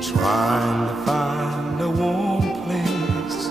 trying to find a warm place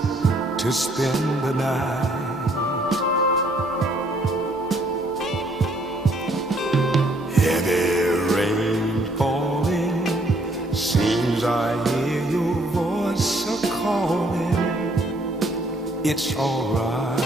to spend the night. Heavy rain falling, seems I hear your voice a calling. It's alright.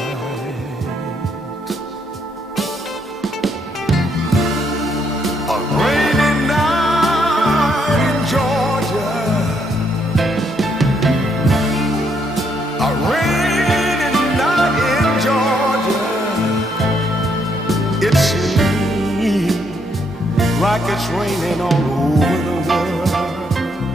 It's raining all over the world.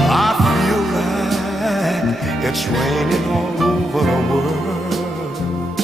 I feel like it's raining all over the world.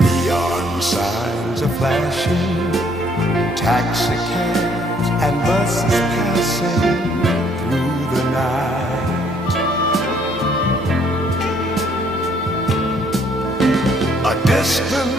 Neon signs are flashing, taxi cabs and buses passing through the night. A distant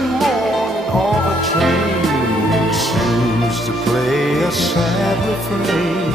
a sad refrain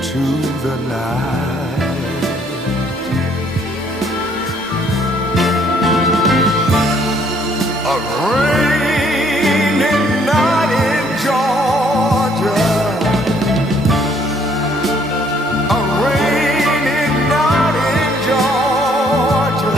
to the night. A rainy night in Georgia. A rainy night in Georgia.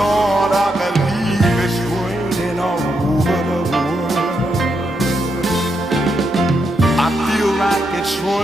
Lord, I believe it's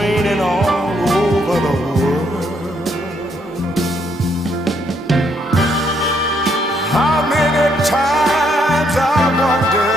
raining all over the world. How many times I wonder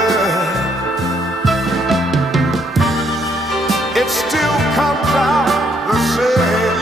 it still comes out the same.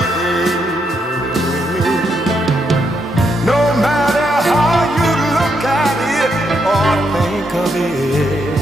No matter how you look at it or think of it,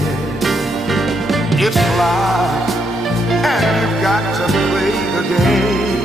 it's life, you've got to play the game.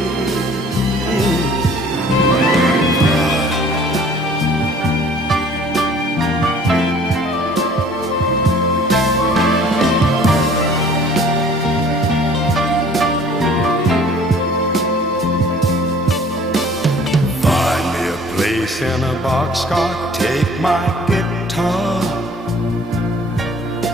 Find me a place in a boxcar, take my guitar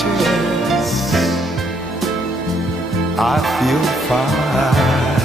chest, I feel fine.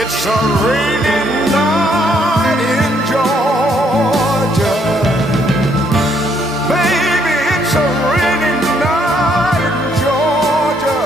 It's a rainy night in Georgia, baby. It's a rainy night in Georgia.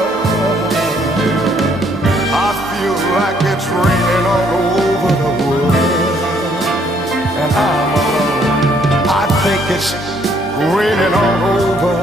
I feel like it's raining all the way. it's raining all over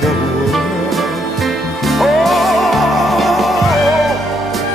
the world. Oh,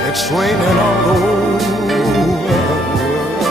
it's raining all over the world.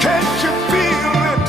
Can't you feel it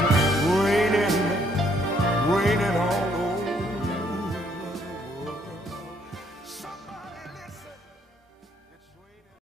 raining, raining all